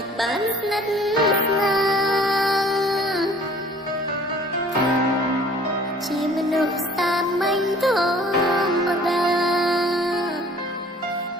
អាចបានស្និទ្ធស្នាលជាមនុស្សសាមញ្ញធម្មតា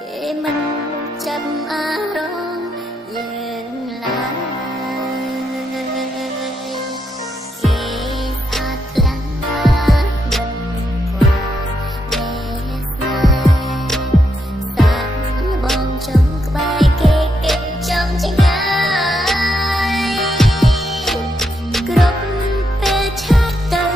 គេមិនចាប់អារម្មណ៍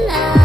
love.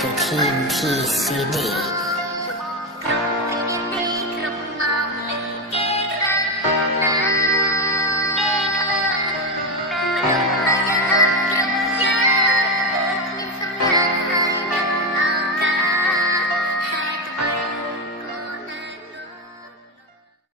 to TNT CD.